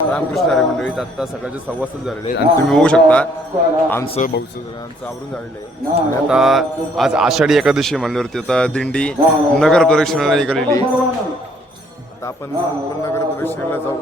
रामकृष्ण अरे मंडळीत आता सकाळचे सव्वा सात झालेले आहेत आणि तुम्ही बघू शकता आमचं भाऊचं आमचं आवरून झालेलं आहे. आणि आता आज आषाढी एकादशी म्हणल्यावरती आता दिंडी नगर प्रदक्षिणाला निघालेली आता आपण पण नगर प्रदक्षिणेला जाऊ.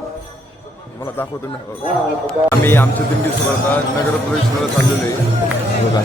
मला दाखवतो मी. आम्ही आमच्या दिंडी आता नगर प्रदक्षिणेला चाललेलो आहे. बघा.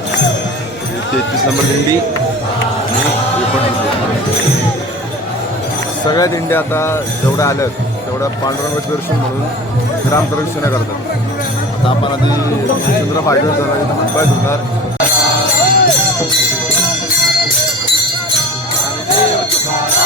तेहतीस नंबर दिंडी आणि एकोणतीस सगळ्या दिंड्या आता जेवढ्या आल्यात तेवढ्या पांडुरंग दर्शन म्हणून ग्राम प्रदक्षिणा करतात. आता आपण आधी चंद्र पाटील झाला इथं मुंबईत होणार आपण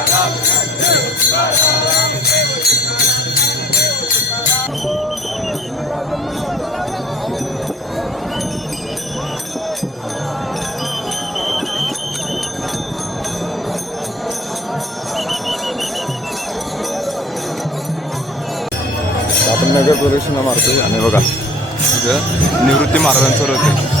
नगर प्रदक्षिणा मारतोय आणि बघा इथं निवृत्ती महाराजांचं होते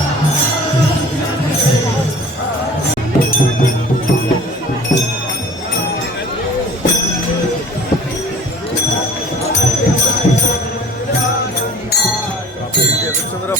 चंद्र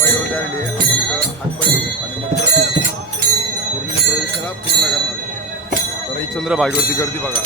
चंद्रबाईवरती गर्दी बघा.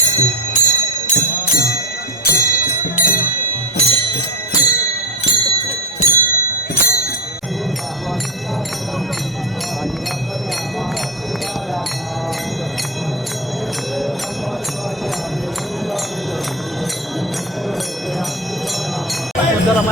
चंद्रभागेवरती गर्दी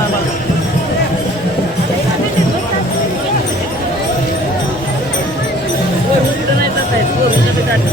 बघा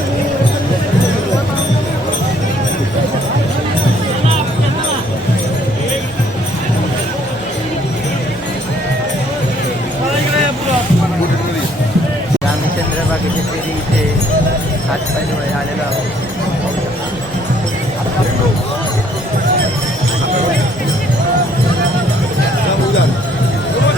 आम्ही चंद्रबागेच्या फेरी इथे सात पायरीमुळे आलेलो आहोत.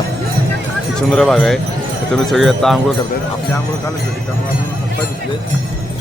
हे बघा ही आहे. त्याच्यामुळे सगळे आता आंघोळ करतायत. आपली आंघोळ कालच होती त्यामुळे आपण हातपाय धुतले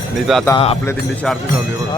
आणि तर आता आपल्या दिंडीची आरती चालू आहे बघा.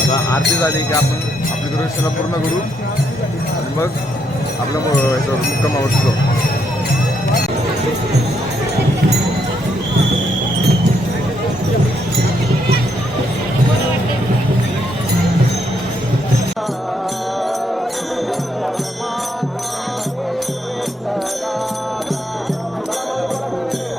आता आरती झाली की आपण आपली दुर्दर्शना पूर्ण करू. आणि मग आपल्या मु- मुक्कामावरती जाऊ.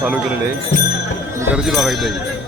चालू केलेलं आहे. गर्दी बघायचं आहे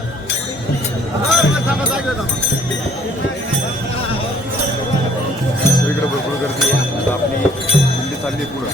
सगळीकडे भरपूर गर्दी आहे. आपली दिंडी चालली पुढं.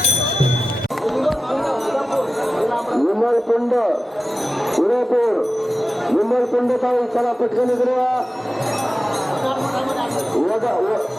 विमलकुंड उदयपूर विमलकुंड ताई चला पटकन इकडे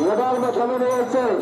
वडाल मठामध्ये यायचंय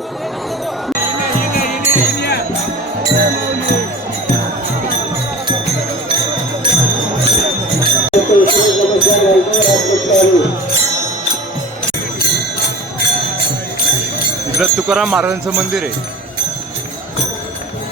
इकडं तुकाराम महाराजांचं मंदिर आहे.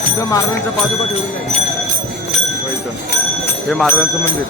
इथं महाराजांचा पादुका ठेवलेला आहे हो, इथं. हे महाराजांचं मंदिर.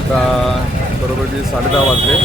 आता बरोबर की साडे दहा वाजले.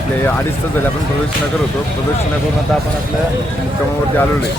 आपले अडीच तास झाले आपण प्रदक्षिणा करत होतो. प्रदक्षिणा करून आता आपण आपल्या मुक्कामावरती आलेलो आहे.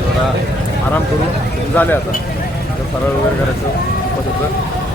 थोडा आराम करू झाले आता. तर फराळ वगैरे करायचं होतं.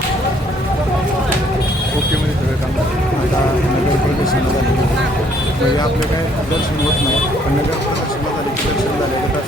ओके म्हणजे सगळं काम आता नगर प्रदक्षिणा झाली म्हणजे आपलं काय दर्शन होत नाही. पण नगर प्रदक्षिणा झाली दर्शन झाले तर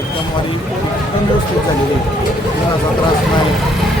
एकदम वारी व्यवस्थित झालेली आहे. उन्हाचा त्रास नाही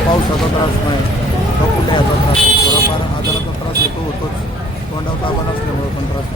पावसाचा त्रास नाही कपुल्याचा त्रास नाही. थोडाफार आजाराचा त्रास होतो होतोच. तोंडावर ताबा नसल्यामुळं पण त्रास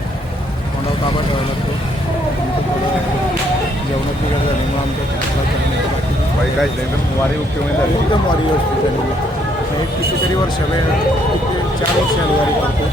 तोंडावर ताबा ठेवावा लागतो. जेवणाची गरज झाल्यामुळं आमच्या त्रास बाकी काहीच नाही. एकदम वारी म्हणजे झाली. एकदम वारी व्यवस्थित झालेली एक कितीतरी वर्ष वेळ किती चार वर्ष आली करतो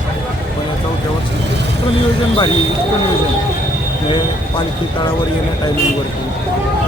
पण चौथ्या वर्षी इतकं नियोजन भारी इतकं नियोजन हे पालखी तळावर येण्या टायमिंगवरती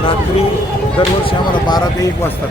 रात्री दरवर्षी आम्हाला बारा ते एक वाजतात.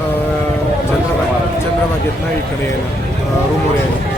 अं, चंद्रभाग चंद्रभागेतनं इकडे यायला रूमवर यायला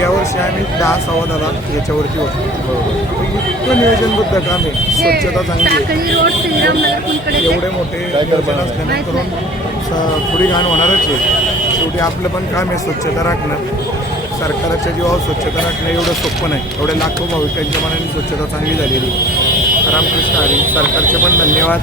यावर्षी आम्ही दहा सव्वा दहाला याच्यावरती होतो. इतकं नियोजनबद्ध काम आहे. स्वच्छता चांगली? एवढे मोठे नियोजन असल्यानंतरून स- थोडी घाण होणारच आहे. शेवटी आपलं पण काम आहे स्वच्छता राखणं. सरकारच्या जीवावर स्वच्छता राखणं एवढं सोपं नाही. एवढे लाखो भाविकांच्या मनाने स्वच्छता चांगली झालेली आहे. रामकृष्ण हरी सरकारचे पण धन्यवाद.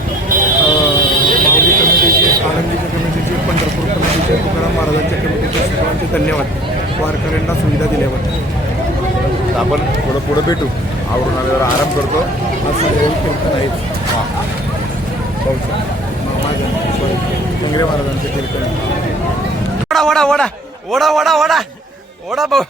माऊली कमिटीचे आळंदीच्या कमिटीचे पंढरपूर कमिटीचे तुकाराम महाराजांच्या कमिटीचे सर्वांचे धन्यवाद. वारकऱ्यांना सुविधा दिल्याबद्दल आपण थोडं पुढे भेटू. आवरून आल्यावर आराम करतो. असं हे. कीर्तन माझ्या चंद्रे महाराजांचे कीर्तन. वडा वडा वडा वडा वडा वडा. वडा भाऊ.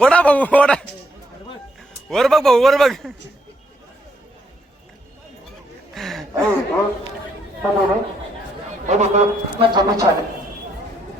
वडा भाऊ वडा. वर बघ भाऊ वर बघ.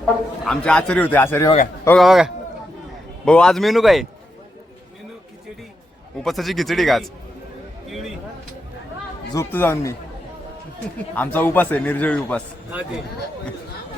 आमचे आचार्य होते आचार्य बघा. बघा बघा. भाऊ आज मेनू काय? उपासाची खिचडी. का आज? झोपतो जाऊन मी. आमचा उपास आहे निर्जळी उपास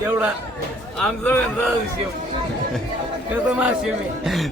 एवढा.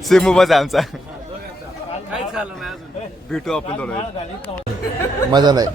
सेम. उपास आहे आमचा. भेटू आपण थोडं. मजा नाही.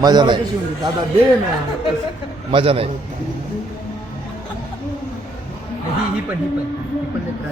मजा नाही. कशी होती? दादा दे ना. मजा नाही. ही ही पण ही पण ही पण.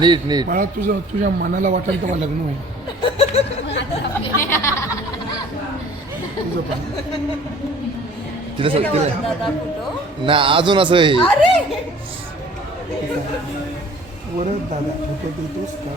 नीट नीट. मला तुझं तुझ्या मनाला वाटेल तेव्हा लग्न होईल. तुझं पण तिथं स- तिथं ना अजून असं हे. वरच दादा फोटो देतोस का?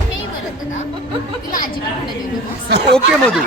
हे बरं ना तिला अजिबात नाही देऊ. ओके मधू.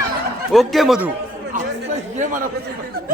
ओके मधू.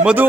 मधू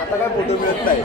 आता काय फोटो मिळत नाही.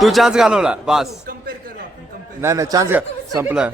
तू चान्स घालवला बस. नाही नाही चान्स संपला.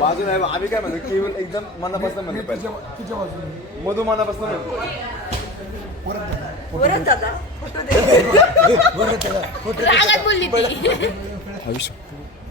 बाजू नाही आम्ही काय म्हणतो केवळ एकदम मनापासून म्हणतो पाहिजे मधू मनापासून म्हणतो.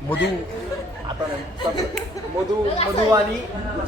मधू आता नाही. मधू मधू आणि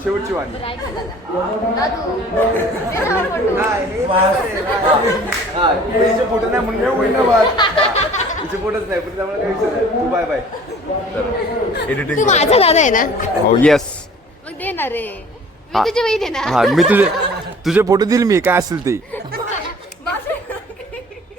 शेवटची वाणी. हा हिचे फोटो नाही म्हणून होईल ना बात हिचे फोटोच नाही पण त्यामुळे काही विषय नाही. तू बाय बाय. तू एडिटिंग माझा दादा आहे ना? हो येस मग दे ना रे. मी हा. तुझी आहे ना? हा मी तुझे तुझे फोटो दिल मी काय असेल ते.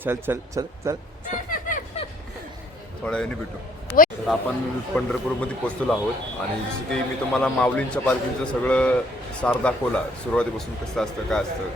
चल चल चल चल. थोड्या वेळाने भेटू. तर आपण पंढरपूरमध्ये पोहोचलो आहोत आणि जसं की मी तुम्हाला माऊलींच्या पालखींचं सगळं सार दाखवला. सुरुवातीपासून कसं असतं काय असतं.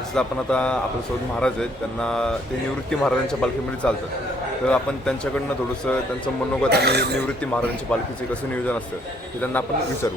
तसंच आपण आता आपल्यासोबत महाराज आहेत त्यांना ते निवृत्ती महाराजांच्या पालखीमध्ये चालतात. तर आपण त्यांच्याकडनं थोडंसं त्यांचं मनोगत आणि निवृत्ती महाराजांच्या पालखीचं कसं नियोजन असतं ते त्यांना आपण विचारू.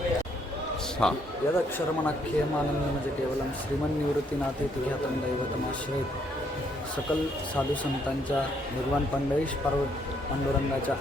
हां. यदक्षरमणाख्यमानंद म्हणजे केवलम श्रीमन निवृत्तीनाथ ख्यातम दैवतमाश्रयत सकल साधू संतांच्या भगवान पंढरीश पार्वत पांडुरंगाच्या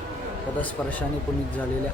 पदस्पर्शाने पुनीत झालेल्या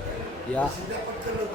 या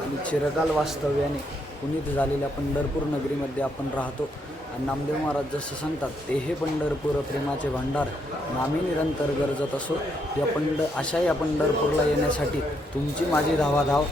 आणि चिरकाल वास्तव्याने पुनीत झालेल्या पंढरपूर नगरीमध्ये आपण राहतो. आणि नामदेव महाराज जसं सांगतात ते हे पंढरपूर प्रेमाचे भांडार नामी निरंतर गरजत असो. या पंढ अशा या पंढरपूरला येण्यासाठी तुमची माझी धावाधाव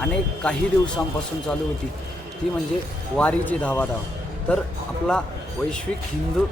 अनेक काही दिवसांपासून चालू होती. ती म्हणजे वारीची धावाधाव. तर आपला वैश्विक हिंदू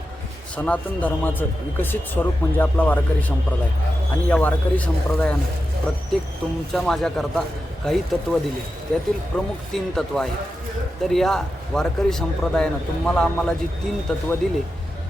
सनातन धर्माचं विकसित स्वरूप म्हणजे आपला वारकरी संप्रदाय. आणि या वारकरी संप्रदायानं प्रत्येक तुमच्या माझ्याकरता काही तत्त्व दिले. त्यातील प्रमुख तीन तत्त्व आहेत. तर या वारकरी संप्रदायानं तुम्हाला आम्हाला जी तीन तत्त्व दिले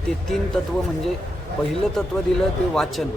ते तीन तत्त्व म्हणजे पहिलं तत्त्व दिलं ते वाचन.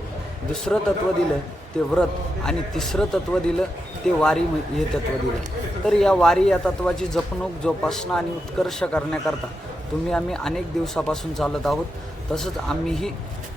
दुसरं तत्त्व दिलं ते व्रत. आणि तिसरं तत्त्व दिलं ते वारी हे तत्त्व दिलं. तर या वारी या तत्त्वाची जपणूक जोपासना आणि उत्कर्ष करण्याकरता तुम्ही आम्ही अनेक दिवसापासून चालत आहोत. तसंच आम्हीही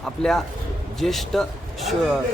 आपल्या ज्येष्ठ श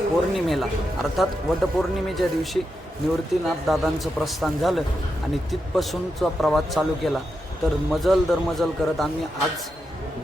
पौर्णिमेला अर्थात वटपौर्णिमेच्या दिवशी निवृत्तीनाथ दादांचं प्रस्थान झालं आणि तिथपासूनचा प्रवास चालू केला. तर मजल दर मजल करत आम्ही आज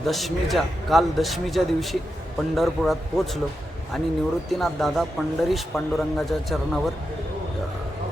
दशमीच्या काल दशमीच्या दिवशी पंढरपुरात पोचलो आणि निवृत्तीनाथ दादा पंढरीश पांडुरंगाच्या चरणावर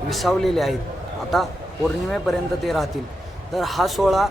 विसावलेले आहेत. आता पौर्णिमेपर्यंत ते राहतील. तर हा सोहळा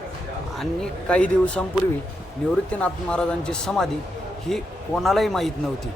आणि काही दिवसांपूर्वी निवृत्तीनाथ महाराजांची समाधी ही कोणालाही माहीत नव्हती.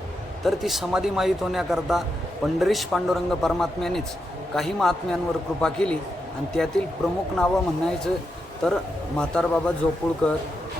तर ती समाधी माहीत होण्याकरता पंढरीश पांडुरंग परमात्म्यानेच काही महात्म्यांवर कृपा केली आणि त्यातील प्रमुख नावं म्हणायचं तर म्हातारबाबा झोपुळकर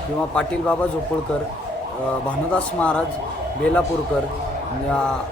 किंवा पाटीलबाबा झोपुळकर जोपुळकर भानुदास महाराज बेलापूरकर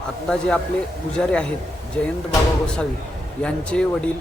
आत्ता जे आपले पुजारी आहेत जयंत बाबा गोसावी यांचे वडील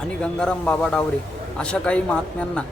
आणि गंगाराम बाबा डावरे अशा काही महात्म्यांना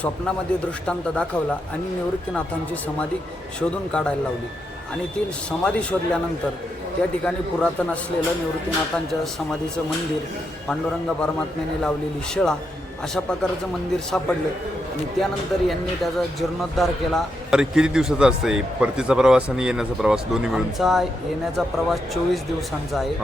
स्वप्नामध्ये दृष्टांत दाखवला आणि निवृत्तीनाथांची समाधी शोधून काढायला लावली. आणि ती समाधी शोधल्यानंतर त्या ठिकाणी पुरातन असलेलं निवृत्तीनाथांच्या समाधीचं मंदिर पांडुरंग परमात्म्याने लावलेली शिळा अशा प्रकारचं मंदिर सापडलं. आणि त्यानंतर यांनी त्याचा जीर्णोद्धार केला. अरे किती दिवसाचा असते परतीचा प्रवास आणि येण्याचा प्रवास दोन्ही मिळून? आमचा येण्याचा प्रवास चोवीस दिवसांचा आहे.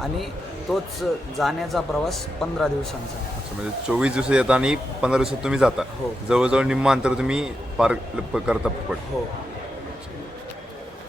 आणि तोच जाण्याचा प्रवास पंधरा दिवसांचा आहे. अच्छा म्हणजे चोवीस दिवस येता आणि पंधरा दिवसात तुम्ही जाता. हो. जवळजवळ निम्म अंतर तुम्ही पार प- करता पड हो.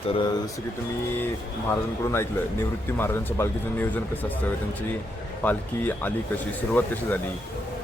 तर जसं की तुम्ही महाराजांकडून ऐकलं निवृत्ती महाराजांच्या पालखीचं नियोजन कसं असतं? त्यांची पालखी आली कशी? सुरुवात कशी झाली?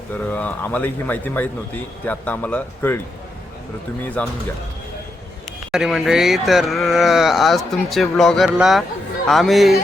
तर आम्हालाही ही माहिती माहीत नव्हती ती आत्ता आम्हाला कळली. तर तुम्ही जाणून घ्या. अरे मंडळी तर आज तुमचे ब्लॉगरला आम्ही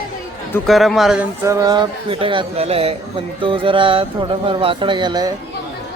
तुकाराम महाराजांचा पेटा घातलेला आहे. पण तो जरा थोडाफार वाकडा गेला आहे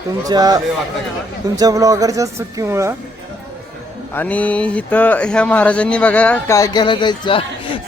तुमच्या तुमच्या ब्लॉगरच्याच चुकीमुळं. आणि इथं ह्या महाराजांनी बघा काय केलं त्यांच्या.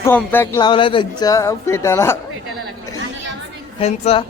कॉम्पॅक्ट लावलाय त्यांच्या फेट्याला. ह्यांचा.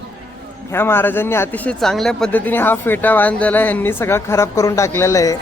ह्या महाराजांनी अतिशय चांगल्या पद्धतीने हा फेटा बांधलेला आहे. यांनी सगळा खराब करून टाकलेला आहे.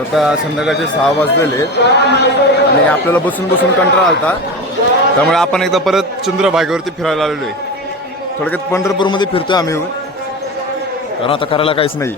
आता संध्याकाळचे सहा वाजलेले आणि आपल्याला बसून बसून कंटाळा आलता. त्यामुळे आपण एकदा परत चंद्रभागेवरती फिरायला आलेलो आहे. थोडक्यात पंढरपूरमध्ये फिरतोय आम्ही कारण आता करायला काहीच नाही.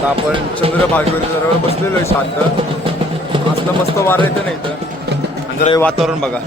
आता आपण चंद्रभागेवरती जरा बसलेलो आहे शांत. असलं मस्त वारं येतं नाही तर आणि जरा हे वातावरण बघा.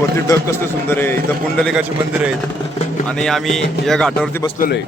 वरती ढग कसलं सुंदर आहे. इथं पुंडलिकाचे मंदिर आहेत. आणि आम्ही या घाटावरती बसलेलो आहे.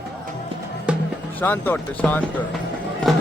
शांत वाटतं शांत.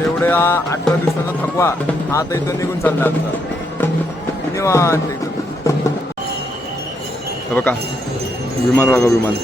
एवढ्या अठरा दिवसाचा थकवा हा आता इथं निघून चालला आता निवांत एकदम. बघा विमान बघा विमान.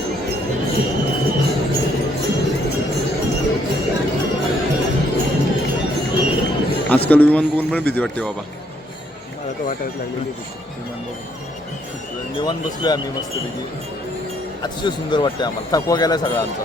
आजकाल विमान बघून पण भीती वाटते बाबा. मला तर वाटायला लागलेली विमान बघून. निवांत बसलोय आम्ही मस्तपैकी. अतिशय सुंदर वाटते आम्हाला. थकवा गेलाय सगळा आमचा.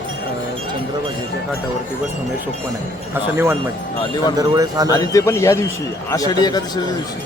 चंद्रभागेच्या काठावरती बसणं म्हणजे सोपं नाही असं निवांतमध्ये हा, निवांत. दरवेळेस आलं आणि ते पण या दिवशी. आषाढी एकादशीच्या दिवशी.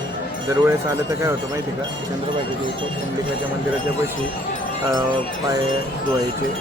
दरवेळेस आलं तर काय होतं माहिती का? चंद्रभागेच्या इथं कुंडलिकाच्या मंदिराच्या पैसे पाय धुवायचे.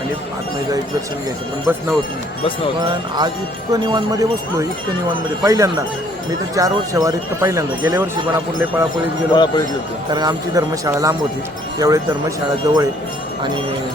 आणि आतमध्ये जायचं दर्शन घ्यायचं. पण बसणं होत नाही. बस नव्हतं पण आज इतकं निवांतमध्ये बसलो इतकं निवांतमध्ये. पहिल्यांदा. मी तर चार वर्षावर इतकं पहिल्यांदा. गेल्या वर्षी पण आपण लय पळापळीत गेलो. पळापळीत गेलतो. कारण आमची धर्मशाळा लांब होती. त्यावेळेस धर्मशाळा जवळ आहे. आणि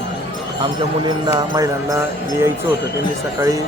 आमच्या मुलींना महिलांना जे यायचं होतं त्यांनी सकाळी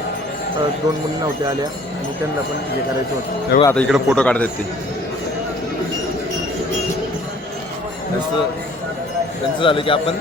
अ, दोन मुली नव्हत्या आल्या. आणि त्यांना पण हे करायचं होतं. हे बघा आता इकडे फोटो काढतात ते. त्यांचं त्यांचं झालं की आपण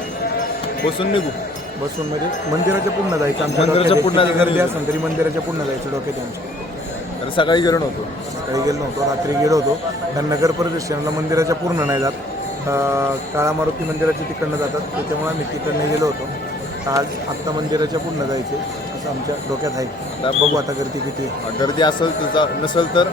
बसून निघू. बसून म्हणजे मंदिराच्या पुढनं जायचं आमच्या मंदिराच्या डोक्यात पुढनं किती गर्दी जायचं. असेल तरी मंदिराच्या पुढनं जायचं डोक्यात आमच्या. तर सकाळी गेलो नव्हतो. सकाळी गेलो नव्हतो रात्री गेलो होतो. कारण नगर प्रदर्शनाला मंदिराच्या पूर्ण नाही जात. अं, काळा मारुती मंदिराच्या तिकडनं जातात. त्याच्यामुळे आम्ही तिकडनं गेलो होतो. तर आज आत्ता मंदिराच्या पूर्ण जायचे असं आमच्या डोक्यात आहे. बघू. आता गर्दी किती आहे. गर्दी असेल त्याचा नसेल तर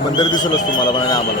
मंदिर दिसेलच तुम्हाला पण आणि आम्हाला.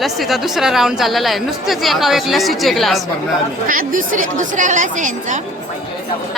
लस्सीचा दुसरा राऊंड चाललेला आहे. नुसतेच एका एक लस्सीचे ग्लास हा दुसरी दुसरा ग्लास आहे यांचा.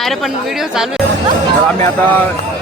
अरे पण व्हिडिओ चालू आहे. तर आम्ही आता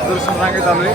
दर्शन रांगेत आलोय.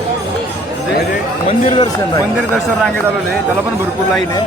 म्हणजे मंदिर दर्शन आहे. मंदिर दर्शन रांगेत आलेलो आहे त्याला पण भरपूर लाईन आहे.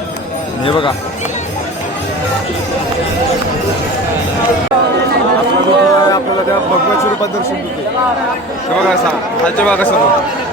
हे बघा. आपल्याला त्या भगवाच्या रूपात दर्शन देते हे बघा असा खालच्या बघा कसं होतं.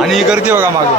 आणि ही गर्दी बघा मागे.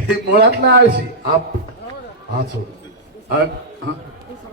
हे मुळात ना आळशी. आप हा हा.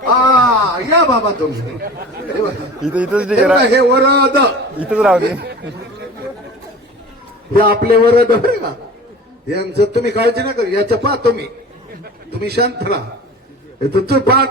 आ या बाबा तुम्ही. हे बघा. इथं इथंच हे हे वरद. इथंच राहू दे. हे आपले वरद बरं का? यांचं तुम्ही काळजी नका करू. याचं पहा तुम्ही. तुम्ही शांत राहा. पाठ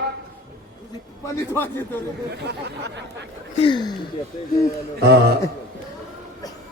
आ,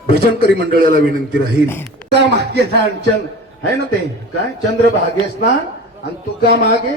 भजनकरी मंडळाला विनंती राहील तुका मागे चंद आहे ना ते काय चंद्रभागे स्नान आणि तुका मागे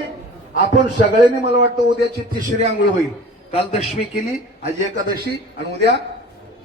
आपण सगळ्यांनी मला वाटतं उद्याची तिसरी आंघोळ होईल काल दशमी केली आज एकादशी आणि उद्या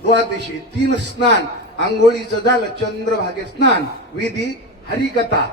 द्वादशी तीन स्नान आंघोळीचं झालं चंद्रभागे स्नान विधी हरिकथा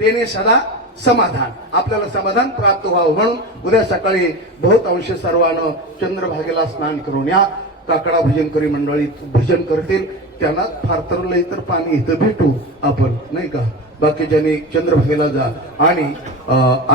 तेने सदा समाधान. आपल्याला समाधान प्राप्त व्हावं म्हणून उद्या सकाळी बहुतांश सर्वांना चंद्रभागेला स्नान करून या. काकडा भजनकरी मंडळी भजन करतील. त्यांना फार तर लई तर पाणी इथं भेटू आपण नाही का? बाकीच्यानी चंद्रभागेला जा. आणि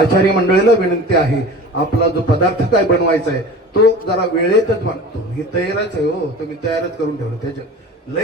आचार्य मंडळीला विनंती आहे आपला जो पदार्थ काय बनवायचा आहे तो जरा वेळेतच बनतो हे तयारच आहे हो तुम्ही तयारच करून ठेवलं त्याच्यात लय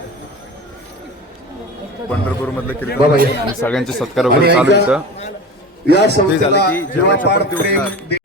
पंढरपूर मधलं सगळ्यांचे सत्कार वगैरे चालू इथं. या संस्थेला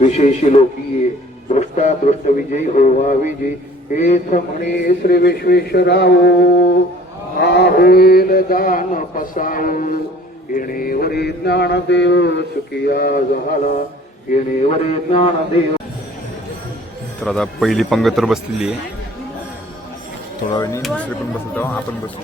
विशेषी लोकी दृष्टा दृष्ट विजयी होवा विजयी. हेच म्हणे श्री विश्वेश्वराओ हा होईल दान पसाओ येणेवरी ज्ञानदेव सुखिया झाला. येणेवरी ज्ञानदेव तर आता पहिली पंगत तर बसलेली आहे. थोडा वेळाने दुसरी पण बसत आपण बसू.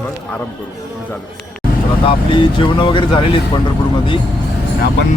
मग आराम करू. झालं. तर आता आपली जेवणं वगैरे झालेली आहेत पंढरपूरमध्ये. आणि आपण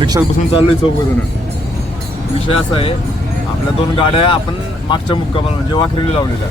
रिक्षात बसून चाललो आहे चौकजणं विषय असा आहे आपल्या दोन गाड्या आपण मागच्या मुक्कामाला म्हणजे वाखरीला लावलेल्या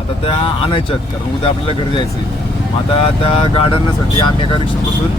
आता त्या आणायच्या आहेत कारण उद्या आपल्याला घरी जायचं आहे मग आता त्या गाड्यांसाठी आम्ही एका रिक्षात बसून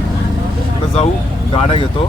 तिकडं जाऊ गाड्या घेतो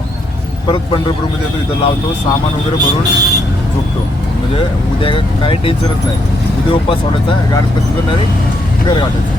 परत पंढरपूरमध्ये येतो इथं लावतो सामान वगैरे भरून झोपतो. म्हणजे उद्या काही टेन्शनच नाही. उद्या उपास सोडायचा गाडीत बसून करणारी घर गाठायचं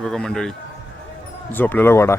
बघा मंडळी झोपलेला वाडा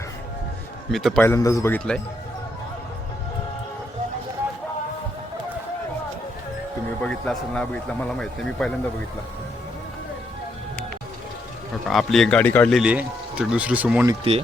मी तर पहिल्यांदाच बघितलाय. तुम्ही बघितला असेल ना बघितला मला माहीत नाही मी पहिल्यांदा बघितला. बघा, आपली एक गाडी काढलेली आहे तर दुसरी सुमो निघते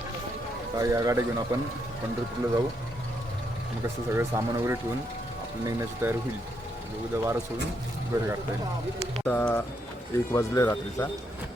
या गाड्या घेऊन आपण पंढरपूरला जाऊ. मग कसं सगळं सामान वगैरे ठेवून आपण निघण्याची तयारी होईल. उद्या वारं सोडून घरी काढता येईल आता एक वाजले रात्रीचा.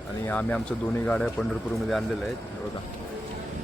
आणि आम्ही आमच्या दोन्ही गाड्या पंढरपूरमध्ये आणलेल्या आहेत. बघा.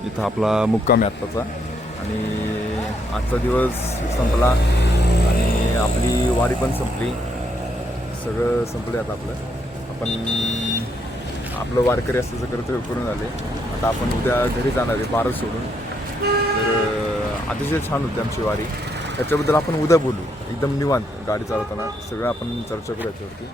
इथं आपला मुक्काम आहे आत्ताचा. आणि आजचा दिवस संपला. आणि आपली वारी पण संपली. सगळं संपले आता आपलं. आपण आपलं वारकरी असल्याचं कर्तव्य पूर्ण झाले. आता आपण उद्या घरी जाणार आहे बारा सोडून. तर अतिशय छान होती आमची वारी. त्याच्याबद्दल आपण उद्या बोलू. एकदम निवांत गाडी चालवताना. सगळं आपण चर्चा करू याच्यावरती.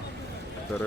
तर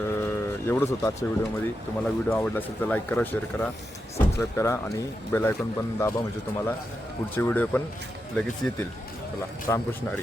एवढंच होतं आजच्या व्हिडिओमध्ये. तुम्हाला व्हिडिओ आवडला असेल तर लाईक करा शेअर करा सबस्क्राईब करा आणि बेल आयकॉन पण दाबा म्हणजे तुम्हाला पुढचे व्हिडिओ पण लगेच येतील. चला रामकृष्ण हरी.